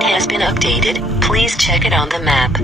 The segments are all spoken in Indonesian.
Has been updated. Please check it on the map.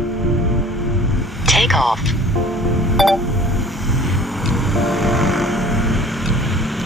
Take off.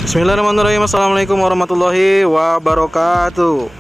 Bismillahirrahmanirrahim Assalamualaikum warahmatullahi wabarakatuh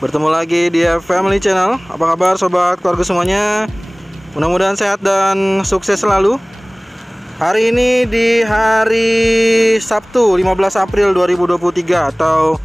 Bertemu lagi di Family Channel Apa kabar sobat keluarga semuanya Mudah-mudahan sehat dan sukses selalu Hari ini di hari Sabtu 15 April 2023 Atau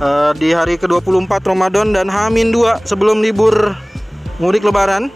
uh, di hari ke-24 Ramadan dan Hamin 2 sebelum libur mudik lebaran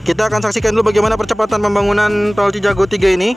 Kita akan saksikan dulu bagaimana percepatan pembangunan Tol Cijago 3 ini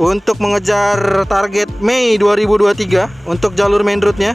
untuk mengejar target Mei 2023 untuk jalur main route-nya.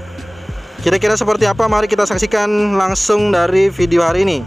Kira-kira seperti apa? Mari kita saksikan langsung dari video hari ini.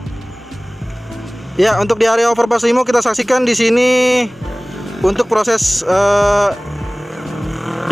Ya, untuk di area overpass Limo kita saksikan di sini untuk proses uh,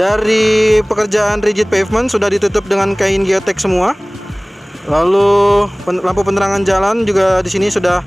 dari pekerjaan rigid pavement sudah ditutup dengan kain geotek semua. Lalu pen lampu penerangan jalan juga di sini sudah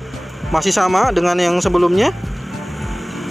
masih sama dengan yang sebelumnya.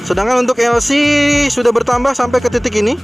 Sedangkan untuk LC sudah bertambah sampai ke titik ini.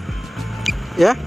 Ya.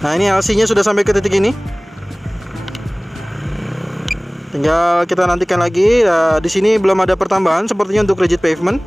Nah, ini LC-nya sudah sampai ke titik ini. Tinggal kita nantikan lagi. Nah, di sini belum ada pertambahan sepertinya untuk rigid pavement.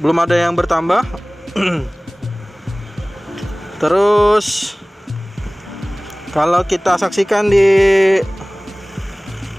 Belum ada yang bertambah. Terus kalau kita saksikan di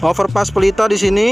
overpass Pelita di sini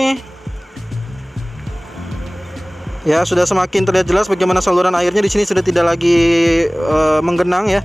ya sudah semakin terlihat jelas bagaimana saluran airnya di sini sudah tidak lagi uh, menggenang ya.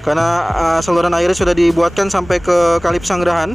Karena uh, saluran airnya sudah dibuatkan sampai ke kali pesanggerahan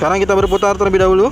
sekarang kita berputar terlebih dahulu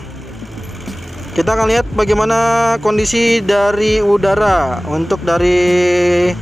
kita akan lihat bagaimana kondisi dari udara untuk dari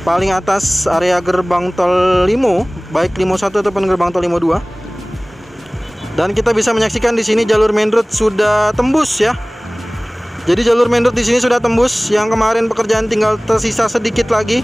paling atas area gerbang tol Limo baik Limo 1 ataupun gerbang tol Limo 2 dan kita bisa menyaksikan di sini jalur main road sudah tembus ya. Jadi jalur main road di sini sudah tembus. Yang kemarin pekerjaan tinggal tersisa sedikit lagi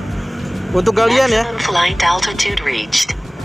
untuk galian ya.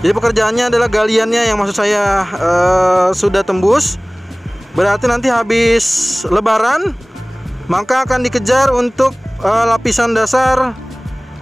Jadi pekerjaannya adalah galiannya yang maksud saya uh, sudah tembus. Berarti nanti habis lebaran maka akan dikejar untuk uh, lapisan dasar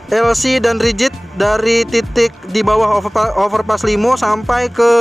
LC dan rigid dari titik di bawah overpass limo sampai ke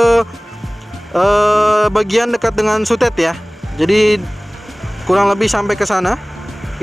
uh, bagian dekat dengan sutet ya. Jadi kurang lebih sampai ke sana.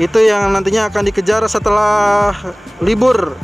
Itu yang nantinya akan dikejar setelah libur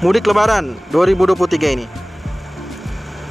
mudik lebaran 2023 ini.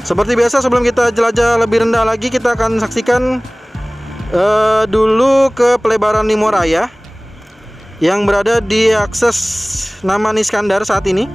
Seperti biasa sebelum kita jelajah lebih rendah lagi kita akan saksikan uh, dulu ke pelebaran Limo Raya yang berada di akses nama Iskandar saat ini.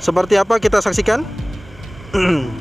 Seperti apa kita saksikan?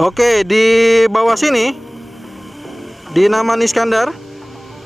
Oke, di bawah sini di nama Iskandar.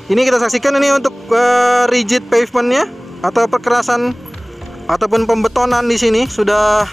Ini kita saksikan ini untuk uh, rigid pavementnya atau perkerasan ataupun pembetonan di sini sudah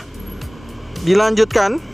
dilanjutkan.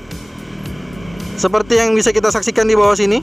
Seperti yang bisa kita saksikan di bawah sini.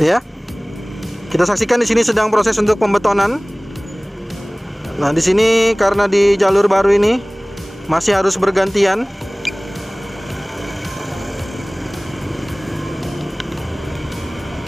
Ya. Kita saksikan di sini sedang proses untuk pembetonan Nah, di sini karena di jalur baru ini masih harus bergantian.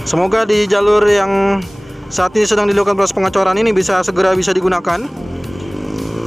Semoga di jalur yang saat ini sedang dilakukan proses pengecoran ini bisa segera bisa digunakan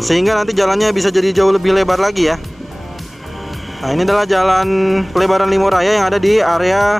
sehingga nanti jalannya bisa jadi jauh lebih lebar lagi ya. Nah, ini adalah jalan pelebaran Limo Raya yang ada di area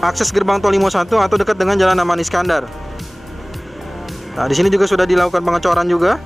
akses gerbang tol Limo 1 atau dekat dengan Jalan Aman Iskandar. Nah, di sini juga sudah dilakukan pengecoran juga.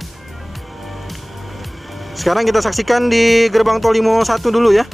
Sekarang kita saksikan di gerbang tol Limo 1 dulu ya.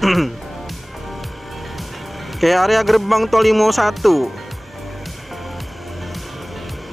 Oke, area gerbang tol Limo 1.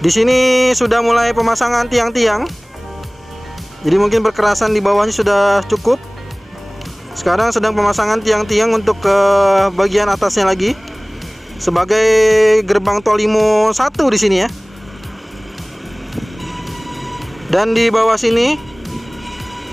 Di sini sudah mulai pemasangan tiang-tiang. Jadi mungkin perkerasan di bawahnya sudah cukup. Sekarang sedang pemasangan tiang-tiang untuk ke bagian atasnya lagi. Sebagai gerbang tol Limo 1 di sini ya. Dan di bawah sini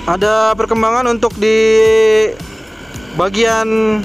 ada perkembangan untuk di bagian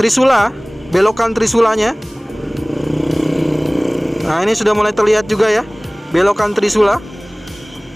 Trisula, belokan Trisulanya. Nah, ini sudah mulai terlihat juga ya, belokan Trisula.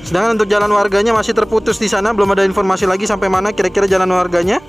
Sedangkan untuk jalan warganya masih terputus di sana, belum ada informasi lagi sampai mana kira-kira jalan warganya.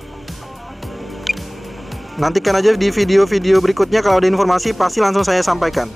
Nantikan aja di video-video berikutnya kalau ada informasi pasti langsung saya sampaikan.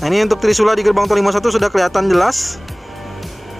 Nah, ini untuk Trisula di gerbang tol 51 sudah kelihatan jelas.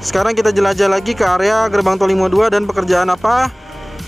Sekarang kita jelajah lagi ke area gerbang tol 52 dan pekerjaan apa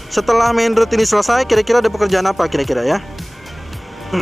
setelah main route ini selesai kira-kira ada pekerjaan apa kira-kira ya.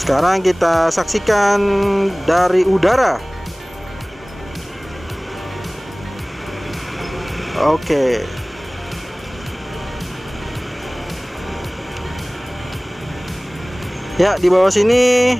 Sekarang kita saksikan dari udara. Oke. Ya, di bawah sini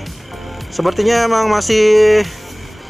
sepertinya emang masih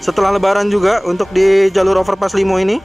setelah lebaran juga untuk di jalur overpass Limo ini.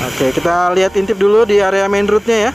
Oke, kita lihat intip dulu di area main route-nya ya.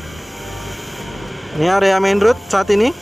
Ini area main route saat ini.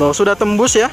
Loh, sudah tembus ya.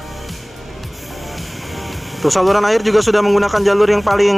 Tuh saluran air juga sudah menggunakan jalur yang paling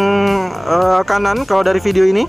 uh, kanan kalau dari video ini.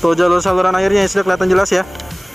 Tuh jalur saluran airnya sudah kelihatan jelas ya.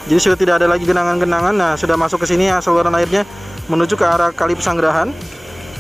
Jadi sudah tidak ada lagi genangan-genangan. Nah, sudah masuk ke sini ya saluran airnya menuju ke arah kali pesanggerahan.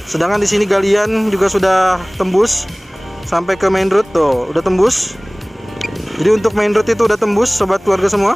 Sedangkan di sini galian juga sudah tembus sampai ke main route tuh, udah tembus. Jadi untuk main route itu udah tembus sobat keluarga semua.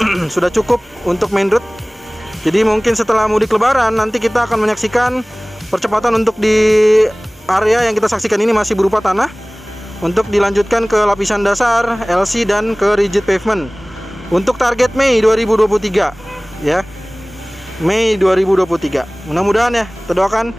sudah cukup untuk main route. Jadi mungkin setelah mudik lebaran nanti kita akan menyaksikan percepatan untuk di area yang kita saksikan ini masih berupa tanah untuk dilanjutkan ke lapisan dasar, LC dan ke rigid pavement. Untuk target Mei 2023 ya. Mei 2023. Mudah-mudahan ya, terdoakan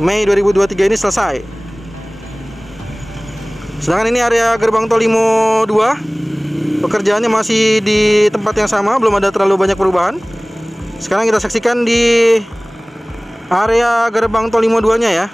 Mei 2023 ini selesai. Sedangkan ini area gerbang tol Limo 2 Pekerjaannya masih di tempat yang sama Belum ada terlalu banyak perubahan Sekarang kita saksikan di Area gerbang tol Limo 2 nya ya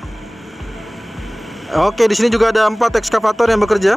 Oke di sini juga ada 4 ekskavator yang bekerja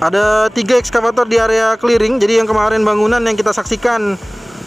Ada 3 ekskavator di area clearing Jadi yang kemarin bangunan yang kita saksikan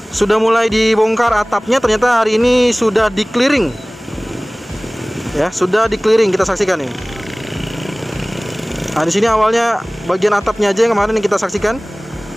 Sudah mulai dibongkar atapnya Ternyata hari ini sudah di clearing Ya sudah di clearing kita saksikan ini Nah, di sini awalnya bagian atapnya aja yang kemarin yang kita saksikan.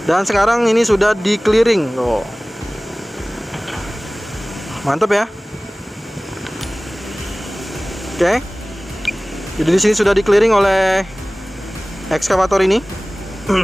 Dan sekarang ini sudah di clearing. Loh. Mantap ya. Oke. Jadi di sini sudah di clearing oleh ekskavator ini.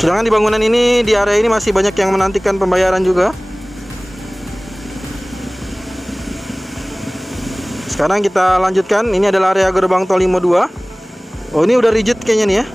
Sedangkan di bangunan ini di area ini masih banyak yang menantikan pembayaran juga. Sekarang kita lanjutkan. Ini adalah area gerbang tol Limo 2. Oh, ini udah rigid kayaknya nih ya.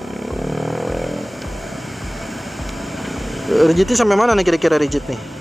Rigidnya sampai mana nih kira-kira rigid nih?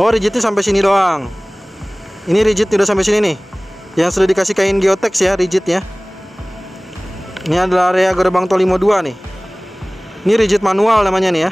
Oh, rigidnya sampai sini doang. Ini rigid udah sampai sini nih. Yang sudah dikasih kain geotex ya, rigid ya. Ini adalah area gerbang tol Limo 2 nih. Ini rigid manual namanya nih ya.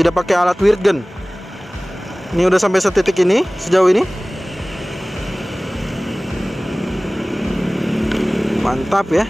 Tidak pakai alat gun. Ini udah sampai setitik ini sejauh ini. mantap ya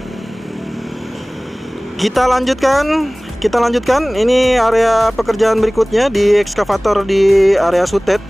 kita lanjutkan kita lanjutkan. Ini area pekerjaan berikutnya di ekskavator di area sutet.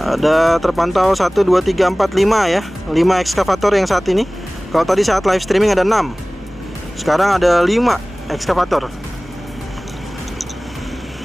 Ada terpantau 1 2 3 4 5 ya. 5 ekskavator yang saat ini. Kalau tadi saat live streaming ada 6 sekarang ada 5 ekskavator.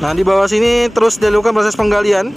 Nah di bawah sini terus dilakukan proses penggalian.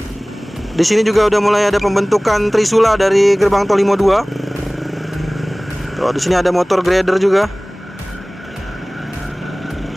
Di sini juga udah mulai ada pembentukan trisula dari gerbang tol 52 Tuh, di sini ada motor grader juga.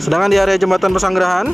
Sedangkan di area jembatan Pesanggerahan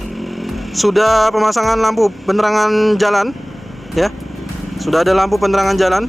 sudah pemasangan lampu penerangan jalan ya. Sudah ada lampu penerangan jalan.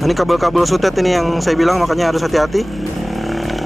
Ini kabel-kabel sutet ini yang saya bilang makanya harus hati-hati.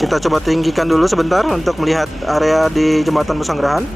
Kita coba tinggikan dulu sebentar untuk melihat area di jembatan Pesanggerahan.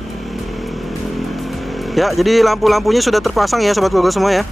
Ya, jadi lampu-lampunya sudah terpasang ya sobat Google semua ya.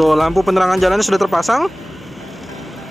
Tuh, lampu penerangan jalannya sudah terpasang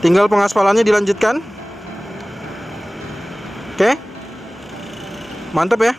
tinggal pengaspalannya dilanjutkan oke mantap ya.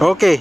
Oke.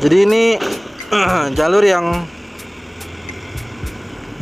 Jadi ini jalur yang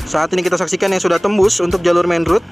saat ini kita saksikan yang sudah tembus untuk jalur main road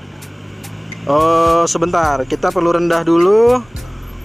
Oh sebentar kita perlu rendah dulu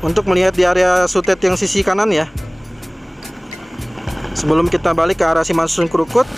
untuk melihat di area sutet yang sisi kanan ya. Sebelum kita balik ke arah Simansun Krukut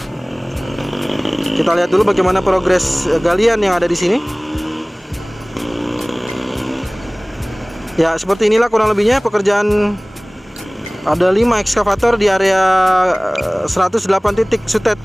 kita lihat dulu bagaimana progres galian yang ada di sini. Ya seperti inilah kurang lebihnya pekerjaan ada 5 ekskavator di area eh, 108 titik sutet.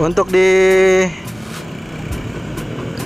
Untuk di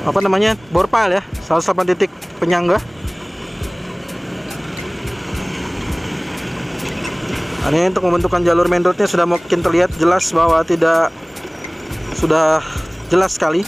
apa namanya bore pile ya 108 titik penyangga. Ini untuk membentukkan jalur main roadnya sudah makin terlihat jelas bahwa tidak sudah jelas sekali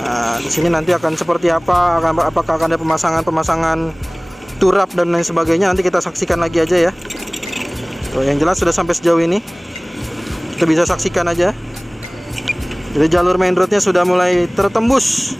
Nah, di sini nanti akan seperti apa? Akan apakah akan ada pemasangan-pemasangan turap dan lain sebagainya? Nanti kita saksikan lagi aja ya. Tuh, yang jelas sudah sampai sejauh ini. Kita bisa saksikan aja. Jadi jalur main roadnya sudah mulai tertembus.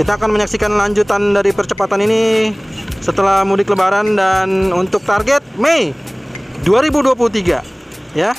Kita akan menyaksikan lanjutan dari percepatan ini setelah mudik lebaran dan untuk target Mei 2023 ya.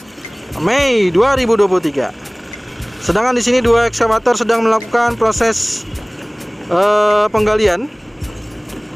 Mei 2023. Sedangkan di sini dua ekskavator sedang melakukan proses eh, penggalian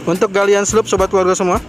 untuk galian slope sobat keluarga semua.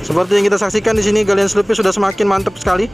Seperti yang kita saksikan di sini galian slope sudah semakin mantap sekali.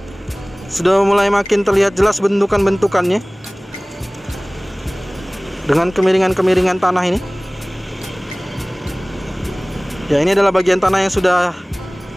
Sudah mulai makin terlihat jelas bentukan-bentukannya. Dengan kemiringan-kemiringan tanah ini. Ya, ini adalah bagian tanah yang sudah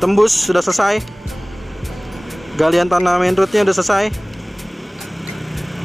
tembus, sudah selesai. Galian tanah main roadnya sudah selesai.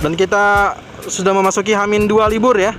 Dan kita sudah memasuki Hamin 2 libur ya.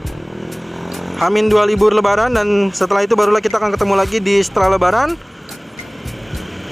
Hamin 2 libur lebaran dan setelah itu barulah kita akan ketemu lagi di setelah lebaran.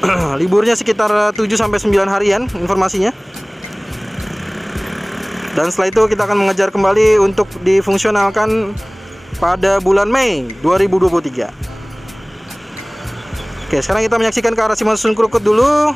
Liburnya sekitar 7 sampai 9 harian informasinya. Dan setelah itu kita akan mengejar kembali untuk difungsionalkan pada bulan Mei 2023 Oke, sekarang kita menyaksikan ke arah Simalsun Krukut dulu.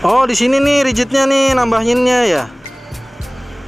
Oh, di sini nih rigidnya nih nambahinnya ya.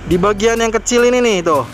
Di bagian yang kecil ini nih tuh.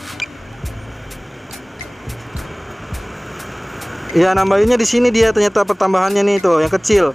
Ya, nambahinnya di sini dia ternyata pertambahannya nih tuh yang kecil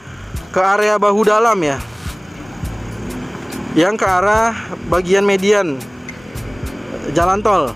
ke area bahu dalam ya. Yang ke arah bagian median jalan tol.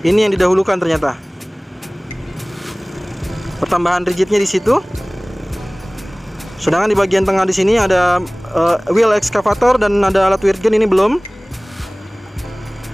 Ini yang didahulukan ternyata. Pertambahan rigidnya di situ. Sedangkan di bagian tengah di sini ada uh, wheel excavator dan ada alat Wirgen ini belum.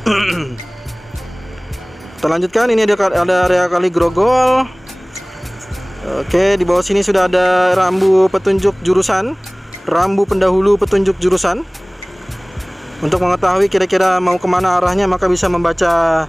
Kita lanjutkan ini ada ada area kali grogol. Oke, di bawah sini sudah ada rambu petunjuk jurusan, rambu pendahulu petunjuk jurusan. Untuk mengetahui kira-kira mau ke mana arahnya, maka bisa membaca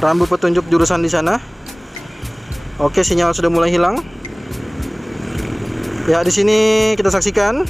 rambu petunjuk jurusan di sana. Oke, sinyal sudah mulai hilang. Ya, di sini kita saksikan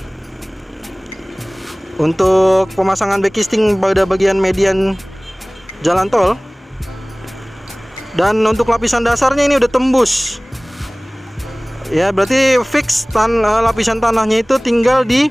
untuk pemasangan backisting pada bagian median jalan tol. Dan untuk lapisan dasarnya ini udah tembus. Ya, berarti fix tan uh, lapisan tanahnya itu tinggal di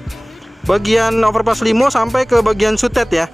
bagian overpass limo sampai ke bagian sutet ya.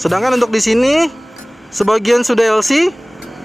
Sedangkan untuk di sini sebagian sudah LC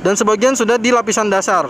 dan sebagian sudah di lapisan dasar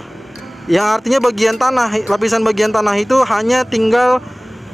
yang artinya bagian tanah lapisan bagian tanah itu hanya tinggal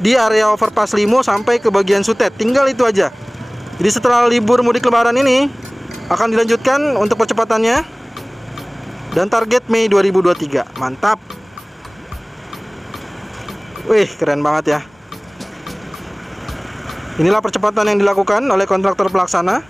di area overpass limo sampai ke bagian sutet. Tinggal itu aja. Jadi setelah libur mudik lebaran ini akan dilanjutkan untuk percepatannya dan target Mei 2023 mantap. Wih keren banget ya. Inilah percepatan yang dilakukan oleh kontraktor pelaksana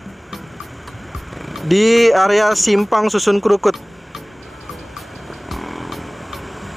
di area simpang susun krukut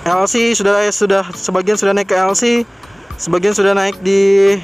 LC sudah sudah sebagian sudah naik ke LC, sebagian sudah naik di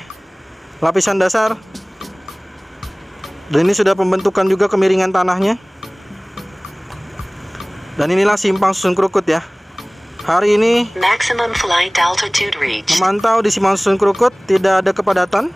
lapisan dasar. Dan ini sudah pembentukan juga kemiringan tanahnya. Dan inilah simpang susun krukut ya. Hari ini Maximum flight altitude reached. memantau di simpang susun krukut tidak ada kepadatan.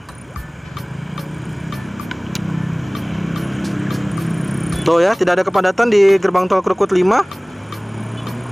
Tuh ya, tidak ada kepadatan di gerbang tol Krukut 5.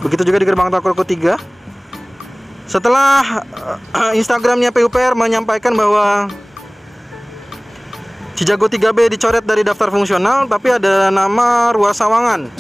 Begitu juga di gerbang tol Krukut 3. Setelah uh, Instagramnya PUPR menyampaikan bahwa Cijago 3B dicoret dari daftar fungsional, tapi ada nama Ruas Sawangan.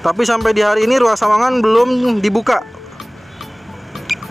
Tapi sampai di hari ini Ruas Sawangan belum dibuka.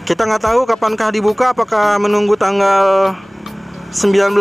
Kita nggak tahu kapankah dibuka, apakah menunggu tanggal 19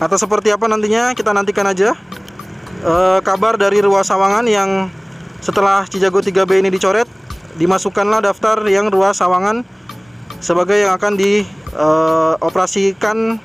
atau seperti apa nantinya kita nantikan aja e, kabar dari Ruas Sawangan yang setelah Cijago 3B ini dicoret, dimasukkanlah daftar yang ruas Sawangan sebagai yang akan dioperasikan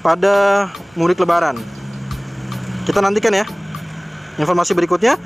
pada mudik lebaran. Kita nantikan ya informasi berikutnya.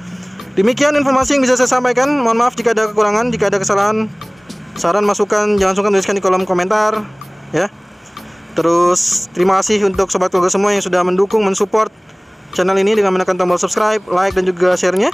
Demikian informasi yang bisa saya sampaikan. Mohon maaf jika ada kekurangan, jika ada kesalahan. Saran masukan jangan sungkan tuliskan di kolom komentar ya. Terus terima kasih untuk sobat keluarga semua yang sudah mendukung, mensupport channel ini dengan menekan tombol subscribe, like dan juga share-nya.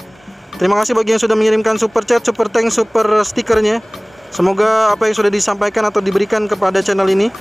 Terima kasih bagi yang sudah mengirimkan super chat, super thank, super stikernya. Semoga apa yang sudah disampaikan atau diberikan kepada channel ini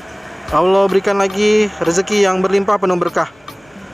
Allah berikan lagi rezeki yang berlimpah penuh berkah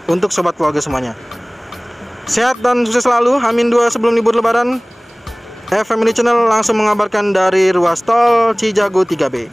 untuk sobat keluarga semuanya. Sehat dan sukses selalu. Amin dua sebelum libur lebaran. Family Channel langsung mengabarkan dari ruas tol Cijago 3B.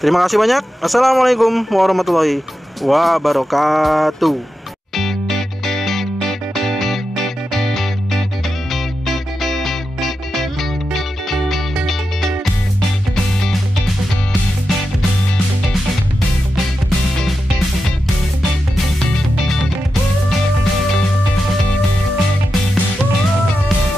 Terima kasih banyak. Assalamualaikum warahmatullahi wabarakatuh.